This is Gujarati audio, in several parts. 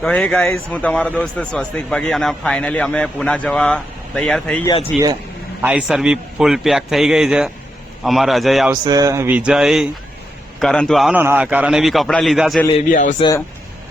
તો હે ગાઈસ હું તમારો દોસ્ત સ્વસ્તિક ભાગી અને ફાઇનલી અમે પુના જવા તૈયાર થઈ ગયા છીએ. આઈસર બી ફૂલ પેક થઈ ગઈ છે. અમારા અજય આવશે વિજય કરણ તું આવનો ને? હા કરણે બી કપડાં લીધા છે એટલે એ બી આવશે.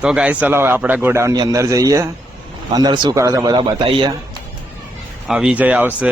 તો ગાઈસ ચલો હવે આપણે ગોડાઉનની અંદર જઈએ. અંદર શું કરે છે બધા બતાવીએ. હા વિજય આવશે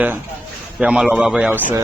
કે અમારા લોબાભાઈ આવશે.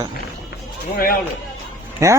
હે?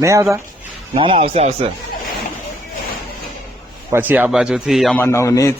નહીં આવતા? ના ના આવશે આવશે. પછી આ બાજુથી અમાર નવનીત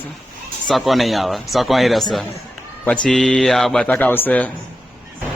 સકો નહીં આવે સકો અહીં રહેશે. પછી આ બતક આવશે.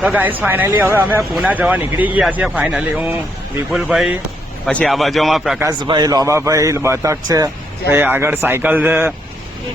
તો ગાઈસ ફાઇનલી હવે અમે પુના જવા નીકળી ગયા છીએ ફાઇનલી હું વિપુલભાઈ પછી આ બાજુમાં પ્રકાશભાઈ લોબાભાઈ બતક છે પછી આગળ સાયકલ છે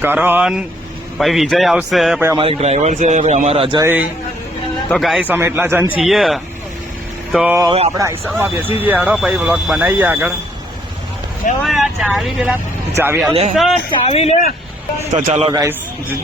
કરણ પછી વિજય આવશે પછી અમારી ડ્રાઈવર છે પછી અમારો અજય. તો ગાઈસ અમે એટલા જણ છીએ. તો હવે આપણે આઈસરમાં બેસી જઈએ હડો પછી બ્લોગ બનાવીએ આગળ. ચાવી આલે. તો ચાલો ગાઈસ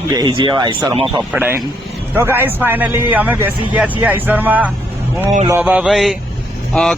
બેસી જઈએ આઈસરમાં ફફડાઈને. તો ગાઈસ ફાઇનલી અમે બેસી ગયા છીએ આઈસરમાં. હું લોબાભાઈ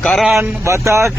કરણ બતક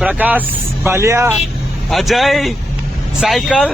પ્રકાશ ભાલિયા અજય સાયકલ.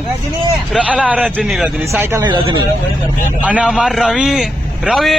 અલા રજની રજની સાયકલની રજની. અને અમાર રવિ રવિ.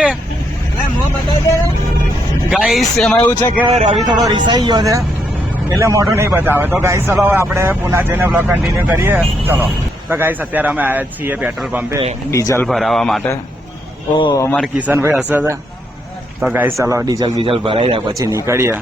ગાઈસ એમાં એવું છે કે રવિ થોડો રિસાઈ ગયો છે. એટલે મોઢું નહીં બતાવે. તો ગાઈસ ચલો હવે આપણે પુના જઈને બ્લોગ કન્ટિન્યુ કરીએ. ચલો. તો ગાઈસ અત્યારે અમે આવ્યા છીએ પેટ્રોલ પંપે ડીઝલ ભરાવવા માટે. ઓ અમારે કિશનભાઈ હશે છે. તો ગાઈસ ચલો ડીઝલ બીઝલ ભરાઈ જાય પછી નીકળીએ.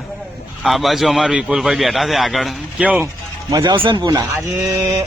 આ બાજુ અમારે વિપુલભાઈ બેઠા છે આગળ. કેવું? મજા આવશે ને પુના? આજે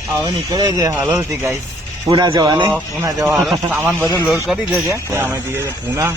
હવે નીકળે છે હાલો હતી ગાઈસ પુના જવાની? પુના જવા સામાન બધો લોડ કરી દે છે. અમે જઈએ છીએ પુના.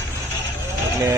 એટલે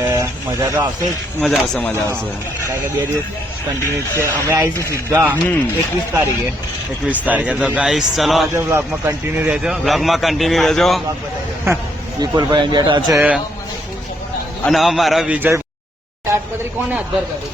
મજા તો આવશે મજા આવશે મજા આવશે. કારણ કે બે દિવસ કન્ટિન્યુ છે. અમે આવીશું સીધા એકવીસ તારીખે. એકવીસ તારીખે. તો ગાઈસ ચલો. આજે બ્લોગમાં કન્ટિન્યુ રહેજો. બ્લોગમાં કન્ટિન્યુ રહેજો. વિપુલભાઈ બેઠા છે. અને અમારા વિજય કોના કોને અધર કરી?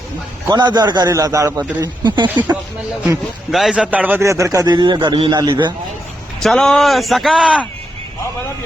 કોના કરેલા તાડપત્રી? ગાય સર તાડપત્રી અધર કરી દીધી ગરમી ગરમીના લીધે. ચલો સકા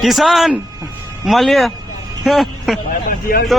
કિસાન મળીએ. તો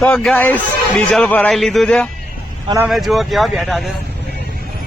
તો ગાઈસ ડીઝલ ભરાઈ લીધું છે. અને અમે જુઓ કેવા બેઠા છે.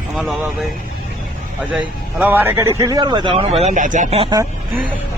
અમારા લોબાભાઈ અજય. હલો, વારે ઘડી ક્લિયર બતાવવાનું બધા ડાચા.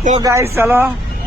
તો ગાઈસ ચલો,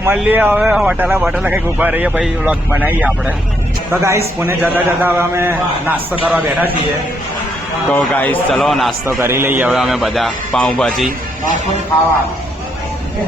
મળીએ હવે હોટલે બોટલે કંઈક ઊભા રહીએ ભાઈ વ્લોગ બનાવીએ આપણે. તો ગાઈસ પુણે જતા જતા હવે અમે નાસ્તો કરવા બેઠા છીએ. તો ગાઈસ ચલો, નાસ્તો કરી લઈએ હવે અમે બધા, પાઉંભાજી.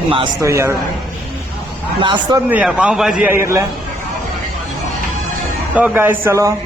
નાસ્તો યાર. નાસ્તો જ નહીં યાર, પાઉંભાજી આવી એટલે. તો ગાઈસ ચલો.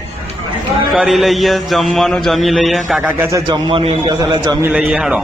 કરી લઈએ, જમવાનું જમી લઈએ. કાકા કહે છે, જમવાનું એમ કહે છે, એટલે જમી લઈએ, હેડો.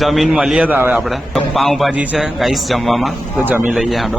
જમીન મળીએ તો હવે આપણે. પાઉંભાજી છે ગાઈસ જમવામાં. તો જમી લઈએ, હેડો.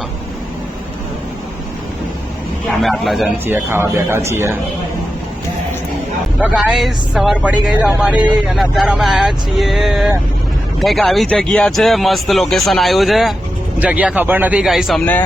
અમે આટલા જણ છીએ, ખાવા બેઠા છીએ. તો ગાઈસ સવાર પડી ગઈ છે અમારી અને અત્યારે અમે આવ્યા છીએ. કંઈક આવી જગ્યા છે, મસ્ત લોકેશન આવ્યું છે. જગ્યા ખબર નથી ગાઈસ અમને.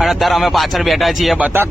અને અત્યારે અમે પાછળ બેઠા છીએ, બતક.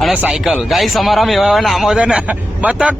અને સાયકલ. ગાઈસ અમારા એવા એવા નામો છે ને બતક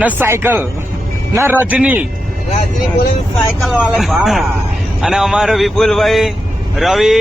ને સાયકલ ના રજની. રાજની બોલે સાયકલ વાળા અને અમારો વિપુલભાઈ રવિ.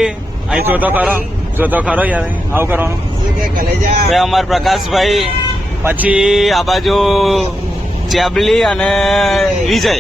અહીં જોતો ખરો. જોતો ખરો યાર આવું કરવાનું. અમાર પ્રકાશભાઈ પછી આ બાજુ ચેબલી અને વિજય.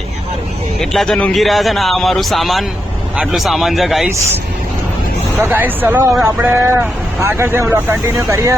એટલા જણ ઊંઘી રહ્યા છે ને આ અમારું સામાન. આટલું સામાન છે ગાઈસ તો ગાઈસ ચલો હવે આપણે આગળ જે કન્ટિન્યુ કરીએ.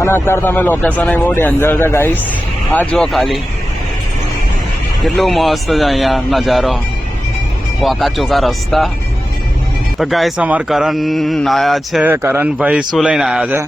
અને અત્યારે તમે લોકેશન એ બહુ ડેન્જર છે ગાઈસ આ જુઓ ખાલી. કેટલું મસ્ત છે અહીંયા નજારો. પોકા ચોકા રસ્તા. તો ગાઈસ અમાર કરણ આયા છે. કરણભાઈ શું લઈને આયા છે?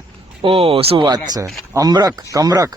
ઓ શું વાત છે? અમરક કમરક.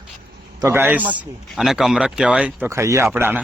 તો ગાઈસ અને કમરક કહેવાય. તો ખાઈએ આપણે આને.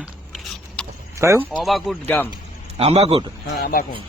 કયું? ઓબાકુટ ગામ. આંબાકુટ હા આંબાકુટ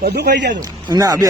બધું ખાઈ જાય ના બે.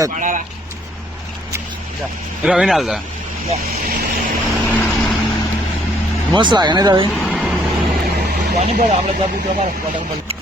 રવિનાલ છે મસ્ત લાગે ને રવિ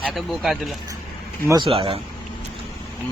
આ તો બહુ કાજુ મસ્ત લાગે.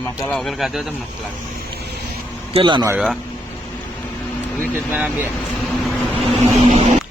મસાલા વગર ખાધો તો મસ્ત લાગે. કેટલાનું આવ્યું વીસ રૂપિયાના બે.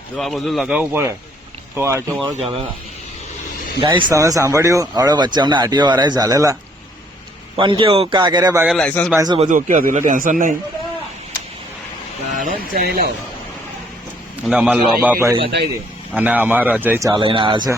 જો આ બધું લગાવવું પડે તો આટો વાળો ચાલે ગાઈસ તમે સાંભળ્યું? હવે વચ્ચે અમને આટીઓ વાળાએ ચાલેલા પણ કેવું કાગરે બાગર લાયસન્સ બાયસન્સ બધું ઓકે હતું એટલે ટેન્શન નહીં. એટલે અમારા લોબાભાઈ અને અમારા અજય ચાલીને આવ્યા છે.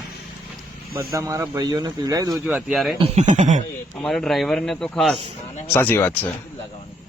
બધા મારા ભાઈઓને પીવડાવી દઉં છું અત્યારે. અમારા ડ્રાઈવર ને તો ખાસ. સાચી વાત છે.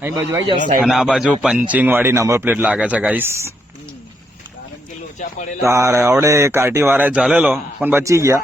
અહીં બાજુ આવી જાવ અને આ બાજુ પંચિંગ વાળી નંબર પ્લેટ લાગે છે ગાઈસ તારે આવડે કાર્ટી વાળા જલેલો પણ બચી ગયા.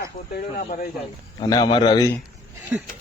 અને અમાર રવિ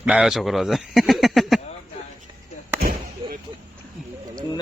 ડાયો છોકરો છે.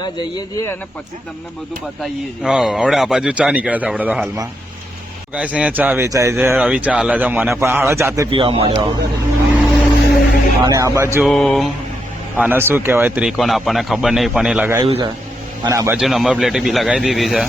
ઉના જઈએ છીએ અને પછી તમને બધું બતાવીએ છીએ. હવે આ બાજુ ચા નીકળે છે આપડે તો હાલમાં. ગાઈસ, અહીંયા ચા વેચાય છે, રવિ ચા હાલે છે, મને પણ હાડો જાતે પીવા મળ્યો અને આ બાજુ, આને શું કહેવાય, ત્રિકોણ આપણને ખબર નહીં, પણ એ લગાવ્યું છે. અને આ બાજુ નંબર પ્લેટ બી લગાવી દીધી છે.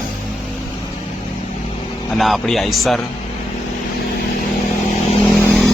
અને આપણી આઈસર.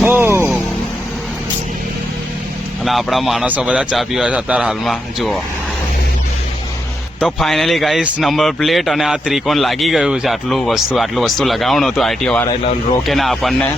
ઓ! અને આપણા માણસો બધા ચા પીવા છે અત્યારે હાલમાં. જુઓ. તો ફાઇનલી ગાઈસ નંબર પ્લેટ અને આ ત્રિકોણ લાગી ગયું છે. આટલું વસ્તુ આટલું વસ્તુ લગાવવાનું હતું આઈટી વાળા, એટલે રોકે ના આપણને.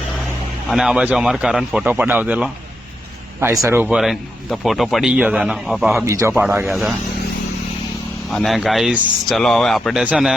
અને આ બાજુ અમારે કરંટ ફોટો પડાવતેલો આઈસર ઊભો રહીને તો ફોટો પડી ગયો એનો. બીજો પાડવા ગયા છે. અને ગાઈસ ચલો, હવે આપણે છે ને,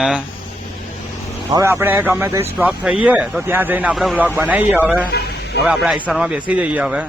હવે આપણે ગમે તે સ્ટોપ થઈએ, તો ત્યાં જઈને આપણે વ્લોગ બનાવીએ હવે. હવે આપણે આઈસરમાં બેસી જઈએ હવે.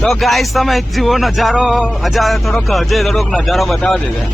તો ગાઈસ તમે જુઓ નજારો. હજાર થોડોક હજે થોડોક નજારો બતાવો છે.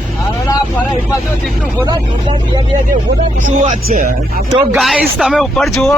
શું વાત છે? તો ગાઈસ તમે ઉપર જુઓ.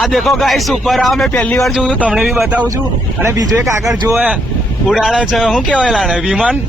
આ દેખો ગાઈસ ઉપર આ મેં પહેલી વાર જોયું છું, તમને બી બતાવું છું. અને બીજો એક આગળ જુઓ એ ઉડાડે છે. શું કહેવાય લાડે વિમાન?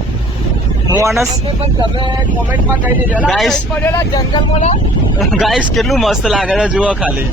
ગાઈસ કેટલું મસ્ત લાગે છે જુઓ ખાલી.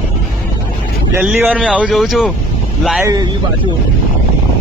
પહેલી વાર મેં આવું જોઉં છું. લાઈવ એવી પાછું.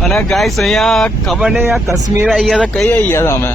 અને ગાઈસ અહીંયા ખબર નહીં આ કશ્મીર આવી ગયા તો કઈ આવી ગયા તમે?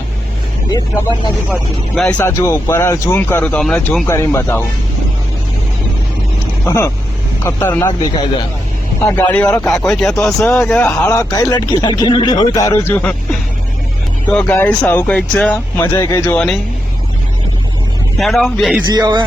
એ ખબર નથી પડતી. ગાઈસ આ જુઓ ઉપર ઝૂમ કરું તો અમને ઝૂમ કરીને બતાવું. ખતરનાક દેખાય છે. આ ગાડી વાળો કાકોય કહેતો હશે કે હાડા કઈ લટકી લટકી વીડિયો ઉતારું છું. તો ગાઈસ આવું કંઈક છે. મજા એ ગઈ જોવાની. હેડો બેસી જઈએ હવે.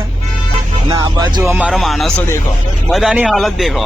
ના આ બાજુ અમારા માણસો દેખો. બધાની હાલત દેખો.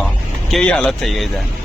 કેવી હાલત થઈ ગઈ છે.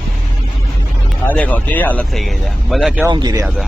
આ દેખો કેવી હાલત થઈ ગઈ છે. બધા કેવા ઊંઘી રહ્યા છે.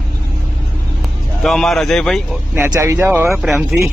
તો અમારા અજયભાઈ નેચે આવી જાઓ હવે પ્રેમથી.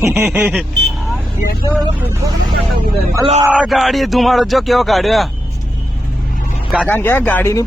અલા ગાડી ધુમાડો જો કેવો કાઢ્યો. કાકા કે ગાડીની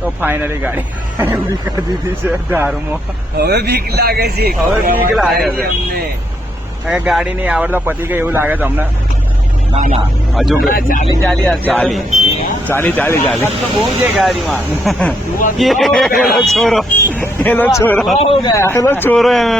તો ફાઇનલી ગાડી એમની દીધી છે દારૂમાં હવે બીક લાગે છે. હવે બીક લાગે છે. અમને ગાડી નહીં આવડતો પતી ગઈ એવું લાગે તમને ના ના. હજુ ચાલી ચાલી ચાલી. ચાલી ચાલી ચાલી. બહુ છે ગાડીમાં છોરો. એલો છોરો. એલો છોરો એમ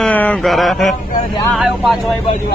કરે. પાછો એ બાજુ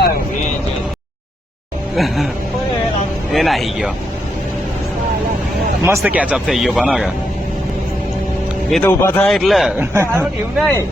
એ નાહી ગયો. મસ્ત કેચઅપ થઈ ગયો પણ હવે. એ તો ઊભા થાય એટલે. એવું નહીં.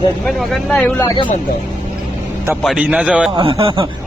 જજમેન્ટ વગર ના એવું લાગે મને તો પડી ના જવાય.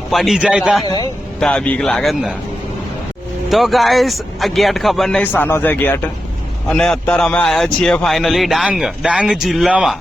પડી જાય તા. તા બીક લાગે ને. તો ગાઈસ આ ગેટ ખબર નહીં સાનો છે ગેટ. અને અત્યારે અમે આવ્યા છીએ ફાઇનલી ડાંગ ડાંગ જિલ્લામાં.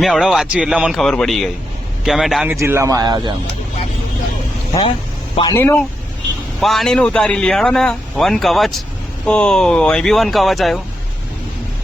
મેં હવડે વાંચ્યું એટલે મને ખબર પડી ગઈ કે અમે ડાંગ જિલ્લામાં આવ્યા છે એમ. હે? પાણીનું? પાણીનું ઉતારી લઈએ હેડો ને. વન કવચ. ઓ, અહીં બી વન કવચ આવ્યું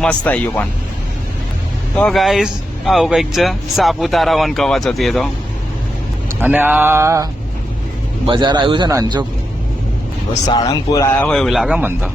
મસ્ત આવ્યું પણ. તો ગાઈસ આવું કંઈક છે. સાપુતારા વન કવચ હતી એ તો. અને આ બજાર આવ્યું છે ને અંજો સાળંગપુર આયા હોય એવું લાગે મને તો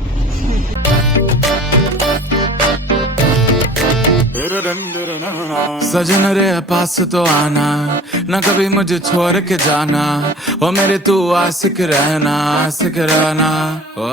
सजन रे पास तो आना ना कभी मुझे छोड़ के जाना ओ मेरे तू आशिक रहना आशिक रहना ओ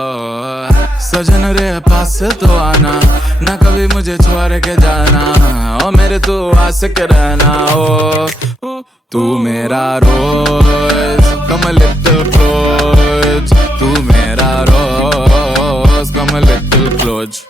सजन रे पास तो आना ना कभी मुझे छोड़ के जाना ओ मेरे तू आशिक रहना ओ, ओ तू मेरा रोज कम लिटिल क्लोज तू मेरा रोज कम लिटिल क्लोज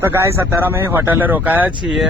તો ગાઈસ અત્યારે અમે હોટલે રોકાયા છીએ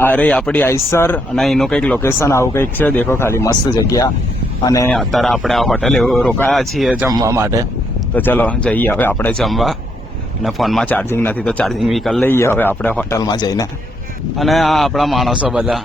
અરે આપણી આઈસર અને એનું કંઈક લોકેશન આવું કંઈક છે દેખો ખાલી મસ્ત જગ્યા અને અત્યારે આપણે આ હોટલે રોકાયા છીએ જમવા માટે તો ચલો જઈએ હવે આપણે જમવા અને ફોનમાં ચાર્જિંગ નથી તો ચાર્જિંગ વ્હીકલ લઈએ હવે આપણે હોટલમાં જઈને અને આ આપણા માણસો બધા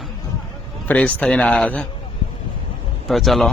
ફ્રેશ થઈને આવ્યા છે. તો ચલો.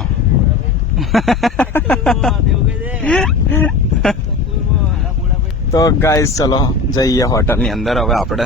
તો ગાઈસ ચલો, જઈએ હોટલની અંદર હવે આપણે.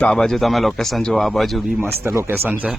તો આ બાજુ તમે લોકેશન જુઓ, આ બાજુ બી મસ્ત લોકેશન છે.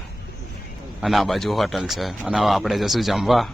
અને આ બાજુ હોટલ છે. અને હવે આપણે જશું જમવા.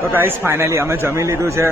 તો ગાઈસ ફાઇનલી અમે જમી લીધું છે.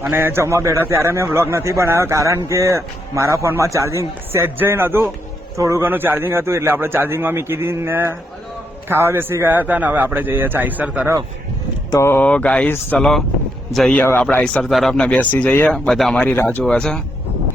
અને જમવા બેઠા ત્યારે મેં વ્લોગ નથી બનાવ્યો, કારણ કે મારા ફોનમાં ચાર્જિંગ સેટ જઈને હતું થોડું ઘણું ચાર્જિંગ હતું એટલે આપણે ચાર્જિંગમાં મૂકી દીને ખાવા બેસી ગયા હતા ને હવે આપણે જઈએ છીએ આઈસર તરફ. તો ગાઈસ ચલો જઈએ હવે આપણે આઈસર તરફ ને બેસી જઈએ. બધા અમારી રાહ જોવે છે.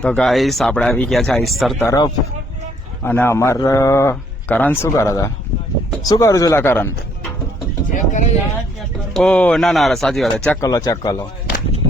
તો ગાઈસ આપણે આવી ગયા છે આઈસર તરફ. અને અમાર કરણ શું કરે છે? શું કરું છું લા કરણ? ઓ ના ના સાચી વાત ચેક કરો ચેક કરો.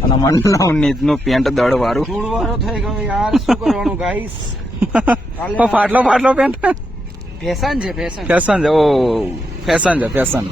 અને મનનું પેન્ટ દળ વાળું થઈ ગયું યાર. શું કરવાનું ગાઈસ ઓ, ફાટલો ફાટલો પેન્ટ ફેશન છે ફેશન. ફેશન છે ઓ ફેશન છે ફેશન.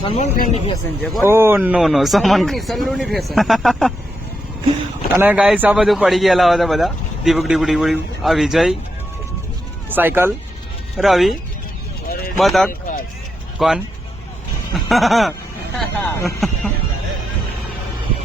સલમાન ફેશન છે ઓ નો નો ફેશન. અને ગાઈસ આ બધું પડી ગયેલા હતા બધા. દીપક ડીપુ ડીપુ. આ વિજય સાયકલ રવિ બતક. કોણ?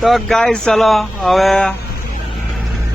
તો ગાઈસ ચલો હવે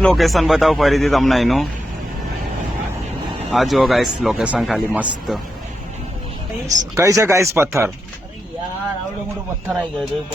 લોકેશન બતાવું ફરીથી તમને એનું આ જુઓ ગાઈસ લોકેશન ખાલી મસ્ત. કઈ છે ગાઈસ પથ્થર?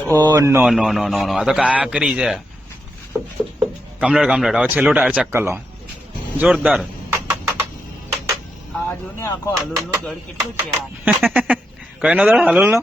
ઓ નો નો નો નો નો આ તો કાકરી છે. કમલેટ કમલેટ હવે છેલ્લું ટાયર ચેક કરી લો. જોરદાર. જો કઈ નો દળ હાલુલ નો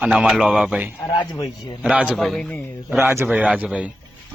અને અમાર લોબા ભાઈ રાજભાઈ. રાજભાઈ રાજભાઈ રાજભાઈ.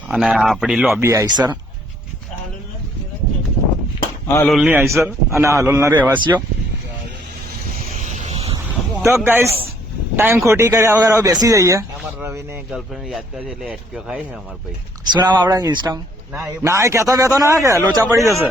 અને આપણી લોબી આઈસર હાલોલ ની આઈસર અને હાલોલ ના રહેવાસીઓ. તો ગાઈસ ટાઈમ ખોટી કર્યા વગર હવે બેસી જઈએ. અમાર રવિને ગર્લફ્રેન્ડ યાદ કરે છે એટલે એટક્યો ખાય છે અમાર ભાઈ. શું નામ આપણે ઇન્સ્ટામાં ના એ ના કહેતો બેતો ના કે લોચા પડી જશે.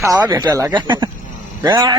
ખાવા બેઠેલા કે?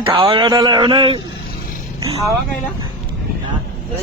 ખાવા બેઠેલા એવું નહીં. ખાવા ગયેલા?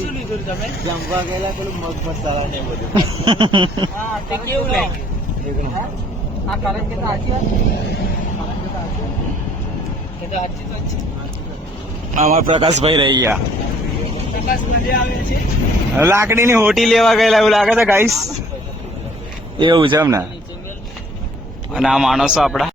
શું લીધું તમે? જમવા ગયેલા પેલું મગ મસાલા ને બધું. હા તે કેવું લાગ્યું? હા? આ કારણ કે આમાં પ્રકાશભાઈ રહી ગયા. લાકડી ની લાકડીની હોટી લેવા ગયેલા એવું લાગે છે ગાઈસ એવું છે એમને અને આ માણસો આપડા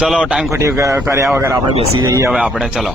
ચલો ટાઈમ ખોટી કર્યા વગર આપણે બેસી જઈએ હવે આપણે ચલો.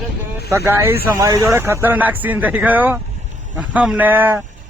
તો ગાઈસ અમારી જોડે ખતરનાક સીન થઈ ગયો. અમને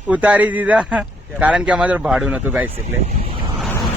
ઉતારી દીધા. કારણ કે અમારે ભાડું નતું ગાઈસ એટલે.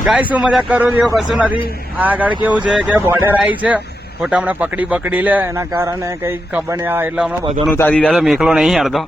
ગાઈસ હું મજાક કરું એવું કશું નથી. આ આગળ કેવું છે કે બોર્ડર આવી છે. ખોટા હમણાં પકડી પકડી લે એના કારણે કઈ ખબર નહીં આવે એટલે હમણાં બધાનું ઉતારી દીધા છે. મેખલો નહીં હારતો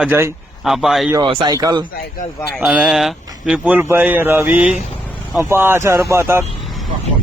અજય આ ભાઈઓ સાયકલ. સાયકલ અને વિપુલભાઈ રવિ પાછળ બતક.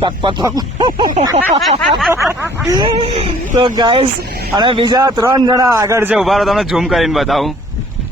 તક તો ગાઈસ અને બીજા ત્રણ જણા આગળ છે ઊભા તમને ઝૂમ કરીને બતાવું.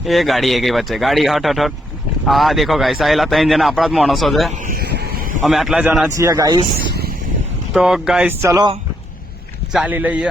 એ ગાડી એ કઈ વચ્ચે. ગાડી હટ હટ હટ. આ દેખો ગાઈસ આયેલા ત્રણ જણા આપણા જ માણસો છે. અમે આટલા જણા છીએ ગાઈસ તો ગાઈસ ચલો. ચાલી લઈએ.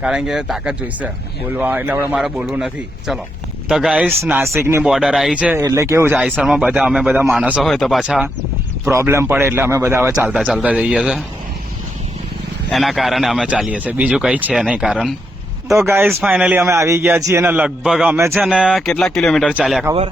કારણ કે તાકાત જોઈશે. બોલવા એટલે આપણે મારે બોલવું નથી. ચલો. તો ગાઈસ નાસિકની બોર્ડર આવી છે. એટલે કેવું છે, આઈસરમાં બધા અમે બધા માણસો હોય તો પાછા પ્રોબ્લેમ પડે એટલે અમે બધા હવે ચાલતા ચાલતા જઈએ છે. એના કારણે અમે ચાલીએ છીએ. બીજું કઈ છે નહીં કારણ. તો ગાઈઝ ફાઇનલી અમે આવી ગયા છીએ અને લગભગ અમે છે ને કેટલા કિલોમીટર ચાલ્યા, ખબર?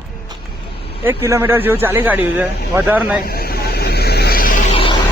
એક કિલોમીટર જેવું ચાલી કાઢ્યું છે, વધારે નહીં.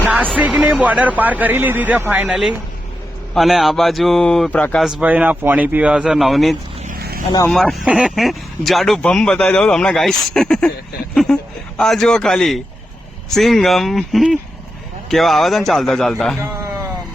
નાસિકની બોર્ડર પાર કરી લીધી છે ફાઇનલી અને આ બાજુ પ્રકાશભાઈ ના પોણી પીવા છે, નવનીત. અને અમારે જાડુ ભમ બતાવી દઉં તમને ગાઈસ આ જુઓ ખાલી. સિંગમ. કેવા આવે છે ને ચાલતા ચાલતા.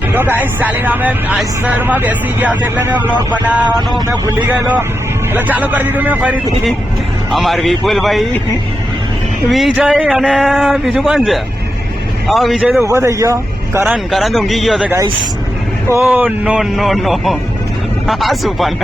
તો ગાઈસ ચાલીને અમે આઈસરમાં બેસી ગયા છે એટલે મેં બ્લોગ બનાવવાનો, મેં ભૂલી ગયેલો. એટલે ચાલુ કરી દીધું મેં ફરીથી. અમાર વિપુલભાઈ, વિજય અને બીજું કોણ છે? હા વિજય તો ઊભો થઈ ગયો. કરણ કરણ તો ઊંઘી ગયો છે ગાઈસ ઓ નો નો નો આ શું પણ?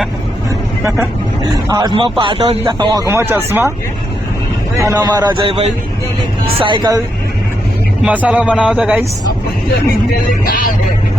હાથમાં પાટો આંખમાં ચશ્મા. અને અમારા અજયભાઈ, સાયકલ, મસાલો બનાવો છે ગાઈસ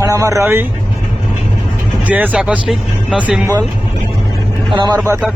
અને અમાર રવિ જે સેકોસ્ટિક નો સિમ્બોલ અને અમાર બતક.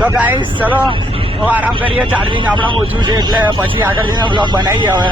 તો ગાઈસ ચલો આરામ કરીએ. ચાર્જિંગ આપણા ઓછું છે, એટલે પછી આગળ જઈને બ્લોગ બનાવીએ હવે.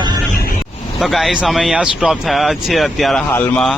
તો ગાઈસ અમે અહીંયા સ્ટોપ થયા છીએ અત્યારે હાલમાં.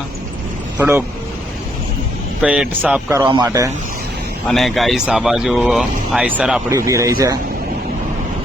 થોડુંક પેટ સાફ કરવા માટે. અને ગાઈસ આ બાજુ આઈસર આપણી ઊભી રહી છે.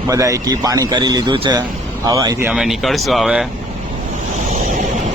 બધા એકી પાણી કરી લીધું છે. હવે અહીંથી અમે નીકળશું હવે.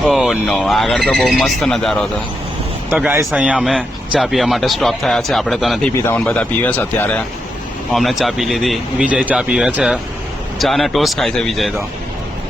ઓ નો આગળ તો બહુ મસ્ત નજારો હતો તો ગાઈસ અહીંયા અમે ચા પીવા માટે સ્ટોપ થયા છે. આપણે તો નથી પીતા, પણ બધા પીવે છે અત્યારે. અમને ચા પી લીધી. વિજય ચા પીવે છે. ચા ને ટોસ્ટ ખાય છે વિજય તો.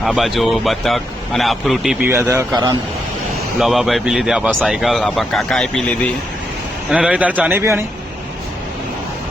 આ બાજુ બતક અને આ ફ્રૂટી પીવે છે કરણ. લોબાભાઈ પી લીધી, આપણા સાયકલ, આપણા કાકાએ પી લીધી. અને રવિ, તાર ચા નહીં પીવાની?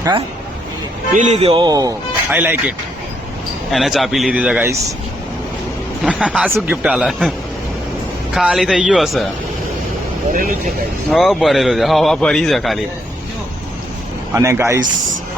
હા? પી લીધી ઓ આઈ લાઈક ઇટ એને ચા પી લીધી છે ગાઈસ આ શું ગિફ્ટ આલે? ખાલી થઈ ગયું હશે. ભરેલું છે હો ભરેલું છે. હવા ભરી છે ખાલી. અને ગાઈસ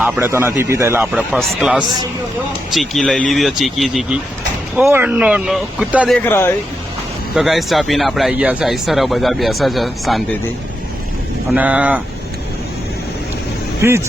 આપણે તો નથી પીતા એટલે આપણે ફર્સ્ટ ક્લાસ ચીકી લઈ લીધી ચીકી ચીકી. ઓ નો નો કુત્તા દેખ રહા હે. તો ગાઈસ ચા પીને આપણે આવી ગયા છે આઈસર બધા બેસે છે શાંતિથી. અને ફીજ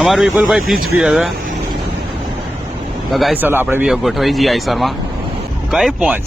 અમારું વિપુલભાઈ પીચ પીએ છે. તો ગાય ચાલો આપણે બી ગોઠવાઈ જઈએ આઈસરમાં. કઈ પહોંચ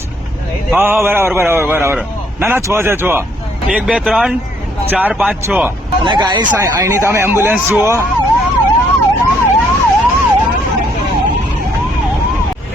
હા હા, બરાબર બરાબર બરાબર. ના ના, છ છે, છ. એક, બે, ત્રણ, ચાર, પાંચ, છ. અને ગાઈસ અહીંની તમે એમ્બ્યુલન્સ જુઓ.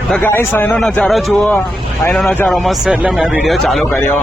તો ગાઈસ અહીંનો નજારો જુઓ. અહીંનો નજારો મસ્ત છે, એટલે મેં વીડિયો ચાલુ કર્યો.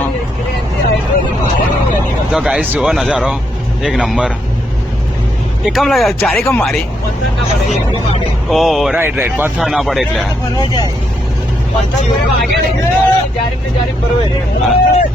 તો ગાઈસ જુઓ નજારો. એક નંબર. એ કમ લાગે? જારી કમ મારી? ઓ રાઈટ રાઈટ પથ્થર ના પડે એટલે.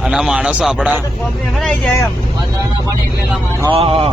અને માણસો આપડા. હા હા.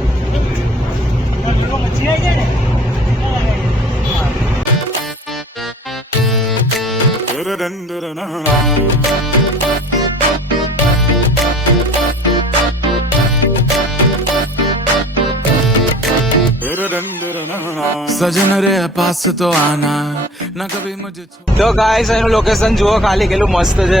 સજન રે પાસ તો આના ના કભી મુજે તો ગાઈસ એનું લોકેશન જુઓ, ખાલી કેટલું મસ્ત છે.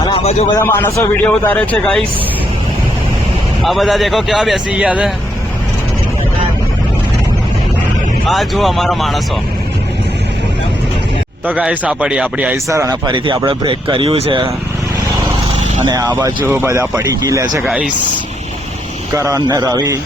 અને આ બાજુ બધા માણસો વીડિયો ઉતારે છે ગાઈસ આ બધા દેખો કેવા બેસી ગયા છે. આ જુઓ અમારા માણસો. તો ગાઈસ આ પડી આપણી આઈસર અને ફરીથી આપણે બ્રેક કર્યું છે. અને આ બાજુ બધા પડી ગયેલા છે ગાઈસ કરણ ને રવિ.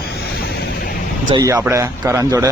જઈએ આપણે કરણ જોડે.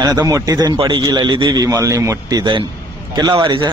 એને તો મોટી થઈને પડી ગઈ, લઈ લીધી વિમલની મોટી થઈને. કેટલા વારી છે?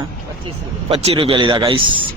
પચીસ રૂપિયા લીધા, ગાઈસ.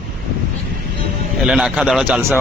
એટલે નાખા દાડો ચાલશે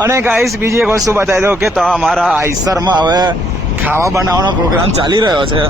અને ગાઈસ, બીજી એક વસ્તુ બતાવી દઉં કે તો અમારા આઈસરમાં હવે ખાવા બનાવવાનો પ્રોગ્રામ ચાલી રહ્યો છે.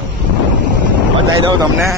બતાવી દઉં તમને.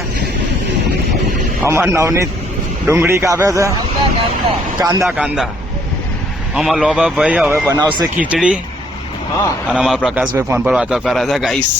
અમાર નવનીત ડુંગળી કાપે છે. કાંદા કાંદા. અમાર લોબા ભાઈ હવે બનાવશે ખીચડી. અને અમારા પ્રકાશભાઈ ફોન પર વાતો કરે છે ગાઈસ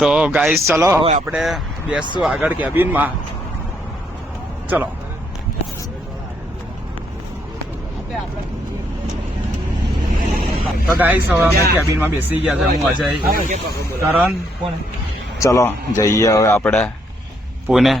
તો ગાઈસ ચલો, હવે આપણે બેસશું આગળ કેબિનમાં ચલો. તો ગાઈસ હવે અમે કેબિનમાં બેસી ગયા છે, હું અજય, કરણ. ચલો, જઈએ હવે આપણે પુણે.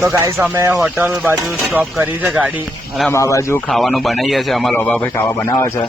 તો ગાઈસ અમે હોટલ બાજુ સ્ટોપ કરી છે ગાડી. અને અમારા બાજુ ખાવાનું બનાવીએ છીએ. અમારા લોબાભાઈ ખાવા બનાવે છે.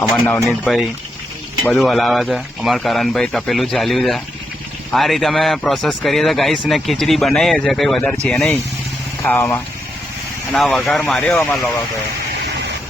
અમારા નવનીતભાઈ બધું હલાવે છે. અમારા કરણભાઈ તપેલું ઝાલ્યું છે. આ રીતે અમે પ્રોસેસ કરીએ છીએ. ગાઈસ ને ખીચડી બનાવીએ છીએ. કંઈ વધારે છે નહીં ખાવામાં. અને આ વઘાર માર્યો અમારા લોકોએ.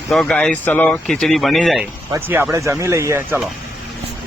તો ગાઈસ ચલો ખીચડી બની જાય. પછી આપણે જમી લઈએ. ચલો.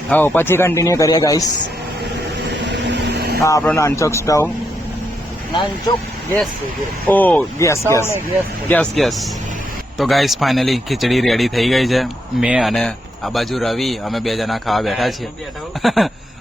હા પછી કન્ટિન્યુ કરીએ ગાઈસ હા આપણો નાનચોક સ્ટવ નાનચોક ગેસ ઓ ગેસ ગેસ. ગેસ ગેસ તો ગાઈસ ફાઇનલી ખીચડી રેડી થઈ ગઈ છે. મેં અને આ બાજુ રવિ અમે બે જણા ખાવા બેઠા છીએ.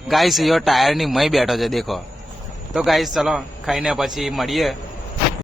ગાઈસ યો ટાયરની મય બેઠો છે દેખો. તો ગાઈસ ચલો ખાઈને પછી મળીએ.